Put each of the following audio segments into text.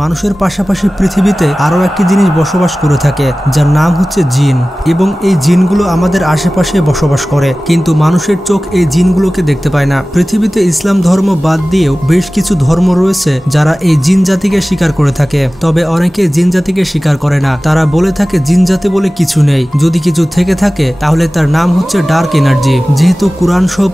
মানুষের পাশাপাশি পৃথিবীতে আরও একটি জিনিস বসবাস করে থাকে, যার নাম হচ্ছে জিন। এবং এই জিনগুলো আমাদের আশেপাশে বসবাস করে, কিন্তু মানুষের চোখ এই জিনগুলোকে দেখতে পায় না। পৃথিবীতে ইসলাম ধর্ম বাদ দিয়েও বেশ কিছু ধর্ম রয়েছে যারা এই জিন জাতিকে স্বীকার করে থাকে। তবে অনেকে জিন জাতিকে স্বীকার করে না। তারা বলে থাকে, জিন জাতি বলে কিছু নেই। যদি কিছু থেকে থাকে, তাহলে তার নাম হচ্ছে ডার্ক এনার্জি। যেহেতু কোরআন সহ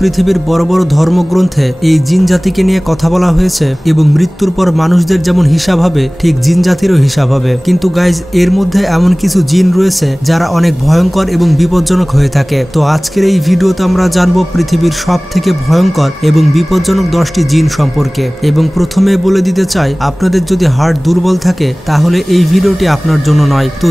পৃথিবীর বড় বড় ধর্মগ্রন্থে এই জিন জাতিকে নিয়ে কথা বলা হয়েছে এবং মৃত্যুর পর মানুষদের যেমন হিসাব হবে, ঠিক জিন জাতিরও হিসাব হবে। কিন্তু গাইজ এর মধ্যে এমন কিছু জিন রয়েছে যারা অনেক ভয়ঙ্কর এবং বিপজ্জনক হয়ে থাকে। তো আজকের এই ভিডিওতে আমরা জানব পৃথিবীর সব থেকে ভয়ঙ্কর এবং বিপজ্জনক দশটি জিন সম্পর্কে। এবং প্রথমে বলে দিতে চাই, আপনাদের যদি হার্ট দুর্বল থাকে, তাহলে এই ভিডিওটি আপনার জন্য নয়। তো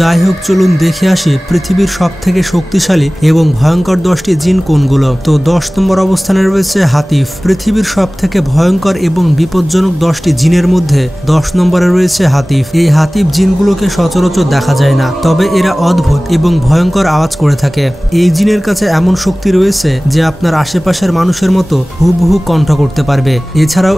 যাই হোক, চলুন দেখে আসি পৃথিবীর সব থেকে শক্তিশালী এবং ভয়ঙ্কর দশটি জিন কোনগুলো। তো দশ নম্বর অবস্থানে রয়েছে হাতিফ। পৃথিবীর সব থেকে ভয়ঙ্কর এবং বিপজ্জনক দশটি জিনের মধ্যে দশ নম্বরে রয়েছে হাতিফ। এই হাতিফ জিনগুলোকে সচরাচর দেখা যায় না, তবে এরা অদ্ভুত এবং ভয়ঙ্কর আওয়াজ করে থাকে। এই জিনের কাছে এমন শক্তি রয়েছে যে আপনার আশেপাশের মানুষের মতো হুবহু কণ্ঠ করতে পারবে। এছাড়াও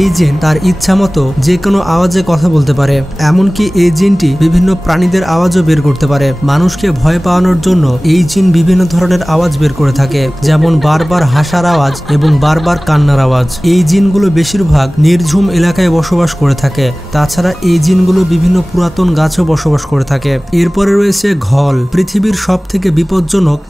এই জিন তার ইচ্ছা মতো যে কোনো আওয়াজে কথা বলতে পারে, এমনকি এই জিনটি বিভিন্ন প্রাণীদের আওয়াজও বের করতে পারে। মানুষকে ভয় পাওয়ানোর জন্য এই জিন বিভিন্ন ধরনের আওয়াজ বের করে থাকে, যেমন বারবার হাসার আওয়াজ এবং বারবার কান্নার আওয়াজ। এই জিনগুলো বেশিরভাগ নির্ঝুম এলাকায় বসবাস করে থাকে। তাছাড়া এই জিনগুলো বিভিন্ন পুরাতন গাছেও বসবাস করে থাকে। এরপরে রয়েছে ঘল, পৃথিবীর সব থেকে বিপজ্জনক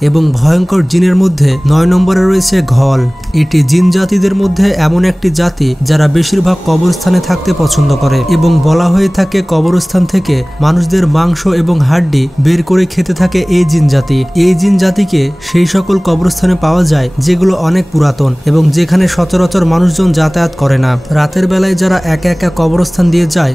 এবং ভয়ঙ্কর জিনের মধ্যে নয় নম্বরে রয়েছে ঘল। এটি জিন জাতিদের মধ্যে এমন একটি জাতি যারা বেশিরভাগ কবরস্থানে থাকতে পছন্দ করে এবং বলা হয়ে থাকে কবরস্থান থেকে মানুষদের মাংস এবং হাড্ডি বের করে খেতে থাকে এই জিন জাতি। এই জিন জাতিকে সেই সকল কবরস্থানে পাওয়া যায় যেগুলো অনেক পুরাতন এবং যেখানে সচরাচর মানুষজন যাতায়াত করে না। রাতের বেলায় যারা একা একা কবরস্থান দিয়ে যায়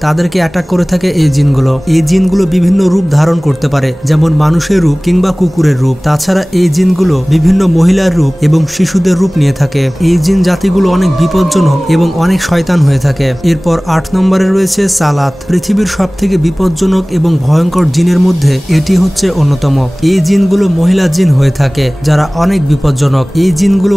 তাদেরকে অ্যাটাক করে থাকে এই জিনগুলো। এই জিনগুলো বিভিন্ন রূপ ধারণ করতে পারে, যেমন মানুষের রূপ কিংবা কুকুরের রূপ। তাছাড়া এই জিনগুলো বিভিন্ন মহিলার রূপ এবং শিশুদের রূপ নিয়ে থাকে। এই জিন জাতিগুলো অনেক বিপজ্জনক এবং অনেক শয়তান হয়ে থাকে। এরপর আট নম্বরে রয়েছে সালাত। পৃথিবীর সব থেকে বিপজ্জনক এবং ভয়ঙ্কর জিনের মধ্যে এটি হচ্ছে অন্যতম। এই জিনগুলো মহিলা জিন হয়ে থাকে, যারা অনেক বিপজ্জনক। এই জিনগুলো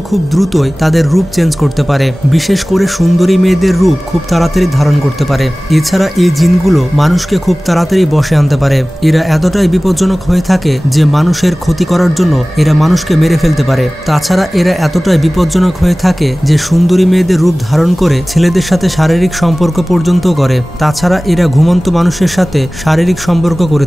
খুব দ্রুতই তাদের রূপ চেঞ্জ করতে পারে। বিশেষ করে সুন্দরী মেয়েদের রূপ খুব তাড়াতাড়ি ধারণ করতে পারে। এছাড়া এই জিনগুলো মানুষকে খুব তাড়াতাড়ি বসে আনতে পারে। এরা এতটাই বিপজ্জনক হয়ে থাকে যে মানুষের ক্ষতি করার জন্য এরা মানুষকে মেরে ফেলতে পারে। তাছাড়া এরা এতটাই বিপজ্জনক হয়ে থাকে যে সুন্দরী মেয়েদের রূপ ধারণ করে ছেলেদের সাথে শারীরিক সম্পর্ক পর্যন্ত করে। তাছাড়া এরা ঘুমন্ত মানুষের সাথে শারীরিক সম্পর্ক করে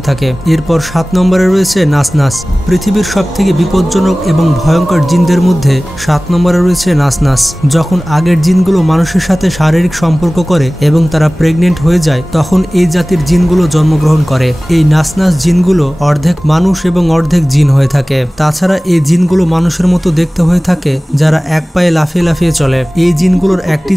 থাকে। এরপর সাত নম্বরে রয়েছে নাসনাস পৃথিবীর সব থেকে বিপজ্জনক এবং ভয়ঙ্কর জিনদের মধ্যে সাত নম্বরে রয়েছে নাসনাস যখন আগের জিনগুলো মানুষের সাথে শারীরিক সম্পর্ক করে এবং তারা প্রেগনেন্ট হয়ে যায়, তখন এই জাতির জিনগুলো জন্মগ্রহণ করে। এই নাসনাস জিনগুলো অর্ধেক মানুষ এবং অর্ধেক জিন হয়ে থাকে। তাছাড়া এই জিনগুলো মানুষের মতো দেখতে হয়ে থাকে, যারা এক পায়ে লাফিয়ে লাফিয়ে চলে। এই জিনগুলোর একটি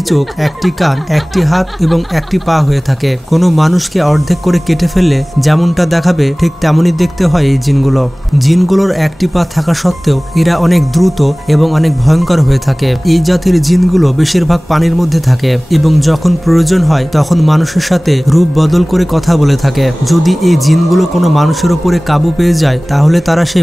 চোখ, একটি কান, একটি হাত এবং একটি পা হয়ে থাকে। কোনো মানুষকে অর্ধেক করে কেটে ফেললে যেমনটা দেখাবে, ঠিক তেমনই দেখতে হয় এই জিনগুলো। জিনগুলোর একটি পা থাকা সত্ত্বেও এরা অনেক দ্রুত এবং অনেক ভয়ঙ্কর হয়ে থাকে। এই জাতির জিনগুলো বেশিরভাগ পানির মধ্যে থাকে এবং যখন প্রয়োজন হয়, তখন মানুষের সাথে রূপ বদল করে কথা বলে থাকে। যদি এই জিনগুলো কোনো মানুষের ওপরে কাবু পেয়ে যায়, তাহলে তারা সেই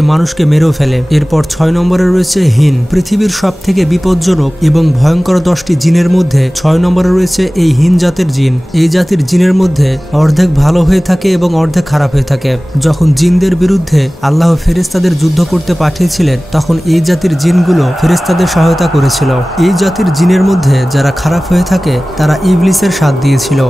মানুষকে মেরেও ফেলে। এরপর ছয় নম্বরে রয়েছে হিন। পৃথিবীর সব থেকে বিপজ্জনক এবং ভয়ঙ্কর দশটি জিনের মধ্যে ছয় নম্বরে রয়েছে এই হিন জাতের জিন। এই জাতির জিনের মধ্যে অর্ধেক ভালো হয়ে থাকে এবং অর্ধেক খারাপ হয়ে থাকে। যখন জিনদের বিরুদ্ধে আল্লাহ ফেরেস্তাদের যুদ্ধ করতে পাঠিয়েছিলেন, তখন এই জাতির জিনগুলো ফেরেস্তাদের সহায়তা করেছিল। এই জাতির জিনের মধ্যে যারা খারাপ হয়ে থাকে, তারা ইবলিসের সাথ দিয়েছিল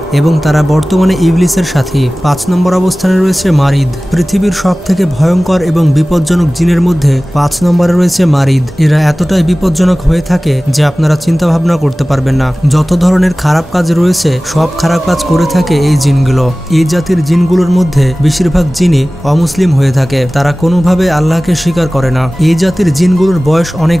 এবং তারা বর্তমানে ইবলিসের সাথী। পাঁচ নম্বর অবস্থানে রয়েছে মারিদ। পৃথিবীর সব থেকে ভয়ঙ্কর এবং বিপজ্জনক জিনের মধ্যে পাঁচ নম্বরে রয়েছে মারিদ। এরা এতটাই বিপজ্জনক হয়ে থাকে যে আপনারা চিন্তা ভাবনা করতে পারবেন না। যত ধরনের খারাপ কাজ রয়েছে, সব খারাপ কাজ করে থাকে এই জিনগুলো। এই জাতির জিনগুলোর মধ্যে বেশিরভাগ জিনই অমুসলিম হয়ে থাকে। তারা কোনোভাবে আল্লাহকে স্বীকার করে না। এই জাতির জিনগুলোর বয়স অনেক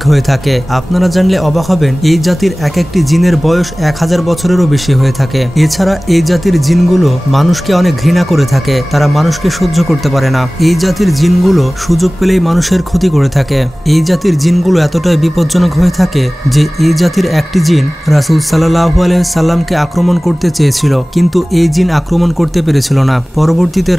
হয়ে থাকে। আপনারা জানলে অবাক হবেন, এই জাতির এক একটি জিনের বয়স এক হাজার বছরেরও বেশি হয়ে থাকে। এছাড়া এই জাতির জিনগুলো মানুষকে অনেক ঘৃণা করে থাকে। তারা মানুষকে সহ্য করতে পারে না। এই জাতির জিনগুলো সুযোগ পেলেই মানুষের ক্ষতি করে থাকে। এই জাতির জিনগুলো এতটাই বিপজ্জনক হয়ে থাকে যে এই জাতির একটি জিন রাসুল সাল্লাহ সাল্লামকে আক্রমণ করতে চেয়েছিল, কিন্তু এই জিন আক্রমণ করতে পেরেছিল না। পরবর্তীতে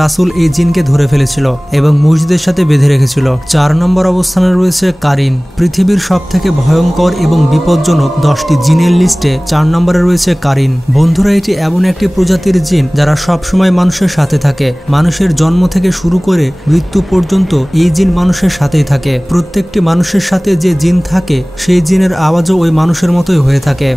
রাসুল এই জিনকে ধরে ফেলেছিল এবং মসজিদের সাথে বেঁধে রেখেছিল। চার নম্বর অবস্থানে রয়েছে কারিন। পৃথিবীর সব থেকে ভয়ঙ্কর এবং বিপজ্জনক দশটি জিনের লিস্টে চার নম্বরে রয়েছে কারিন। বন্ধুরা, এটি এমন একটি প্রজাতির জিন যারা সব সময় মানুষের সাথে থাকে। মানুষের জন্ম থেকে শুরু করে মৃত্যু পর্যন্ত এই জিন মানুষের সাথেই থাকে। প্রত্যেকটি মানুষের সাথে যে জিন থাকে, সেই জিনের আওয়াজও ওই মানুষের মতোই হয়ে থাকে।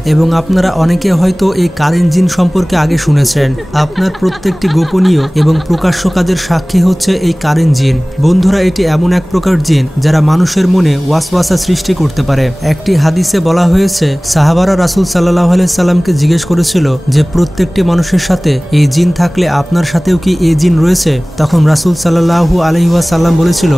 এবং আপনারা অনেকে হয়তো এই কারেন্ট জিন সম্পর্কে আগে শুনেছেন। আপনার প্রত্যেকটি গোপনীয় এবং প্রকাশ্য কাজের সাক্ষী হচ্ছে এই কারেন্ট জিন। বন্ধুরা, এটি এমন এক প্রকার জিন যারা মানুষের মনে ওয়াসওয়াসা সৃষ্টি করতে পারে। একটি হাদিসে বলা হয়েছে, সাহাবারা রাসুল সাল্লাহ সাল্লামকে জিজ্ঞেস করেছিল যে, প্রত্যেকটি মানুষের সাথে, এই জিন থাকলে আপনার সাথেও কি এই জিন রয়েছে? তখন রাসুল সাল্লাহু আলহিহাসাল্লাম বলেছিল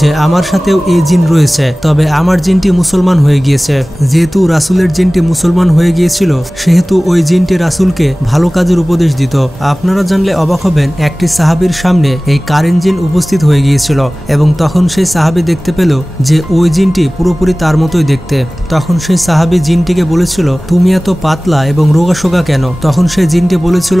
যে, আমার সাথেও এই জিন রয়েছে, তবে আমার জিনটি মুসলমান হয়ে গিয়েছে। যেহেতু রাসুলের জিনটি মুসলমান হয়ে গিয়েছিল, সেহেতু ওই জিনটি রাসুলকে ভালো কাজের উপদেশ দিত। আপনারা জানলে অবাক হবেন, একটি সাহাবির সামনে এই কারেন্ট জিন উপস্থিত হয়ে গিয়েছিল এবং তখন সেই সাহাবি দেখতে পেল যে, ওই জিনটি পুরোপুরি তার মতোই দেখতে। তখন সেই সাহাবি জিনটিকে বলেছিল, তুমি এত পাতলা এবং রোগাশোগা কেন? তখন সেই জিনটি বলেছিল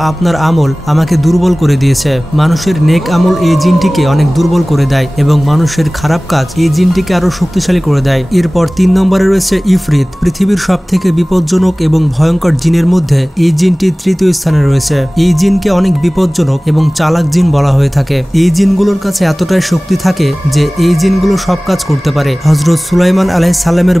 আপনার আমল আমাকে দুর্বল করে দিয়েছে। মানুষের নেক আমল এই জিনটিকে অনেক দুর্বল করে দেয় এবং মানুষের খারাপ কাজ এই জিনটিকে আরও শক্তিশালী করে দেয়। এরপর তিন নম্বরে রয়েছে ইফরিত, পৃথিবীর সব থেকে বিপজ্জনক এবং ভয়ঙ্কর জিনের মধ্যে এই জিনটি তৃতীয় স্থানে রয়েছে। এই জিনকে অনেক বিপজ্জনক এবং চালাক জিন বলা হয়ে থাকে। এই জিনগুলোর কাছে এতটাই শক্তি থাকে যে এই জিনগুলো সব কাজ করতে পারে। হজরত সুলাইমান আলাহ সাল্লামের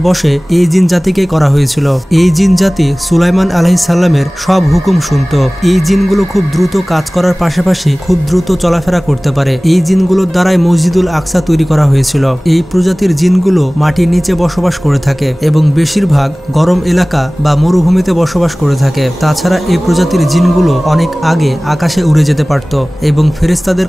বসে এই জিন জাতিকে করা হয়েছিল। এই জিন জাতি সুলাইমান আলাহ সাল্লামের সব হুকুম শুনত। এই জিনগুলো খুব দ্রুত কাজ করার পাশাপাশি খুব দ্রুত চলাফেরা করতে পারে। এই জিনগুলোর দ্বারাই মসজিদুল আকসা তৈরি করা হয়েছিল। এই প্রজাতির জিনগুলো মাটির নিচে বসবাস করে থাকে এবং বেশিরভাগ গরম এলাকা বা মরুভূমিতে বসবাস করে থাকে। তাছাড়া এই প্রজাতির জিনগুলো অনেক আগে আকাশে উড়ে যেতে পারত এবং ফেরেস্তাদের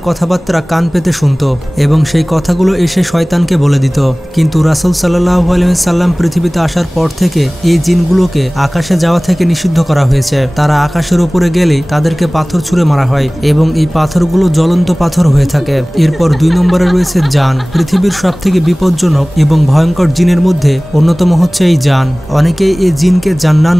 কথাবার্তা কান পেতে শুনত এবং সেই কথাগুলো এসে শয়তানকে বলে দিত। কিন্তু রাসুল সাল্লাহ আলহিসাল্লাম পৃথিবীতে আসার পর থেকে এই জিনগুলোকে আকাশে যাওয়া থেকে নিষিদ্ধ করা হয়েছে। তারা আকাশের উপরে গেলেই তাদেরকে পাথর ছুঁড়ে মারা হয় এবং এই পাথরগুলো জ্বলন্ত পাথর হয়ে থাকে। এরপর দুই নম্বরে রয়েছে জান, পৃথিবীর সব থেকে বিপজ্জনক এবং ভয়ঙ্কর জিনের মধ্যে অন্যতম হচ্ছে এই জান। অনেকেই এই জিনকে জান্নান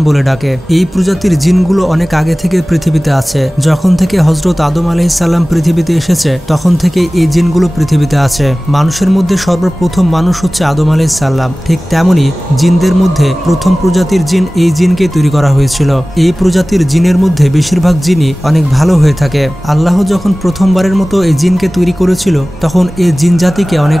বলে ডাকে। এই প্রজাতির জিনগুলো অনেক আগে থেকে পৃথিবীতে আছে। যখন থেকে হজরত আদম আলহিসাল্লাম পৃথিবীতে এসেছে, তখন থেকে এই জিনগুলো পৃথিবীতে আছে। মানুষের মধ্যে সর্বপ্রথম মানুষ হচ্ছে আদম আলহিসাল্লাম ঠিক তেমনি জিনদের মধ্যে প্রথম প্রজাতির জিন এই জিনকে তৈরি করা হয়েছিল। এই প্রজাতির জিনের মধ্যে বেশিরভাগ জিনই অনেক ভালো হয়ে থাকে। আল্লাহ যখন প্রথমবারের মতো এই জিনকে তৈরি করেছিল, তখন এই জিন জাতিকে অনেক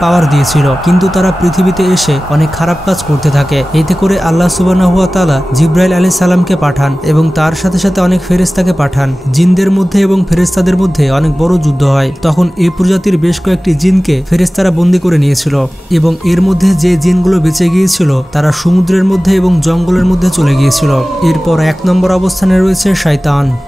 পাওয়ার দিয়েছিল। কিন্তু তারা পৃথিবীতে এসে অনেক খারাপ কাজ করতে থাকে। এতে করে আল্লাহ সুবানাহুয়া তালা জিব্রাইল আলি সাল্লামকে পাঠান এবং তার সাথে সাথে অনেক ফেরেস্তাকে পাঠান। জিনদের মধ্যে এবং ফেরেস্তাদের মধ্যে অনেক বড় যুদ্ধ হয়। তখন এই প্রজাতির বেশ কয়েকটি জিনকে ফেরেস্তারা বন্দি করে নিয়েছিল এবং এর মধ্যে যে জিনগুলো বেঁচে গিয়েছিল, তারা সমুদ্রের মধ্যে এবং জঙ্গলের মধ্যে চলে গিয়েছিল। এরপর এক নম্বর অবস্থানে রয়েছে শয়তান।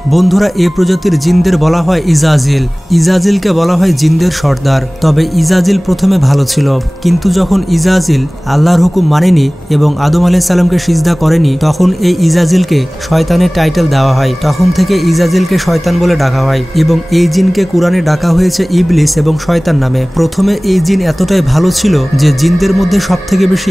বন্ধুরা এই প্রজাতির জিনদের বলা হয় ইজাজিল। ইজাজিলকে বলা হয় জিনদের সর্দার। তবে ইজাজিল প্রথমে ভালো ছিল। কিন্তু যখন ইজাজিল আল্লাহর হুকুম মানেনি এবং আদম আলাহ সাল্লামকে সিজদা করেনি, তখন এই ইজাজিলকে শয়তানের টাইটেল দেওয়া হয়। তখন থেকে ইজাজিলকে শয়তান বলে ডাকা হয় এবং এই জিনকে কোরআনে ডাকা হয়েছে ইবলিস এবং শয়তান নামে। প্রথমে এই জিন এতটাই ভালো ছিল যে জিনদের মধ্যে সব থেকে বেশি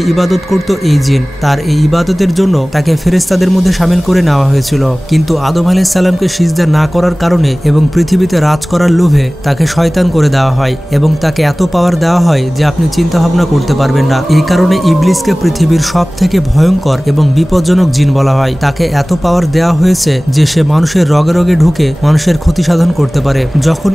ইবাদত করত এই জিন। তার এই ইবাদতের জন্য তাকে ফেরেস্তাদের মধ্যে সামিল করে নেওয়া হয়েছিল। কিন্তু আদম আলাহ সাল্লামকে সিজদা না করার কারণে এবং পৃথিবীতে রাজ করার লোভে তাকে শয়তান করে দেওয়া হয় এবং তাকে এত পাওয়ার দেওয়া হয় যে আপনি চিন্তা ভাবনা করতে পারবেন না। এই কারণে ইবলিসকে পৃথিবীর সব থেকে ভয়ঙ্কর এবং বিপজ্জনক জিন বলা হয়। তাকে এত পাওয়ার দেওয়া হয়েছে যে সে মানুষের রগে রগে ঢুকে মানুষের ক্ষতি সাধন করতে পারে। যখন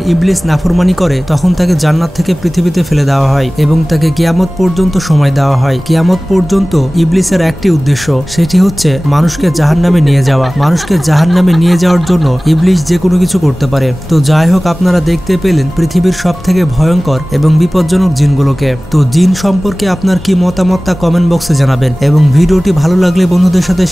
ইবলিস নাফরমানি করে, তখন তাকে জান্নাত থেকে পৃথিবীতে ফেলে দেওয়া হয় এবং তাকে কিয়ামত পর্যন্ত সময় দেওয়া হয়। কিয়ামত পর্যন্ত ইবলিসের একটি উদ্দেশ্য, সেটি হচ্ছে মানুষকে জাহান নামে নিয়ে যাওয়া। মানুষকে জাহান নামে নিয়ে যাওয়ার জন্য ইবলিস যে কোনো কিছু করতে পারে। তো যাই হোক, আপনারা দেখতে পেলেন পৃথিবীর সব থেকে ভয়ঙ্কর এবং বিপজ্জনক জিনগুলোকে। তো জিন সম্পর্কে আপনার কি মতামত তা কমেন্ট বক্সে জানাবেন এবং ভিডিওটি ভালো লাগলে বন্ধুদের সাথে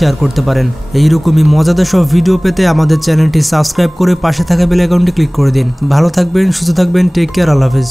শেয়ার করতে পারেন। এইরকমই মজাদার সব ভিডিও পেতে আমাদের চ্যানেলটি সাবস্ক্রাইব করে পাশে থাকা বেল আইকনটি ক্লিক করে দিন। ভালো থাকবেন, সুস্থ থাকবেন টেক কেয়ার আল্লাহ হাফিজ।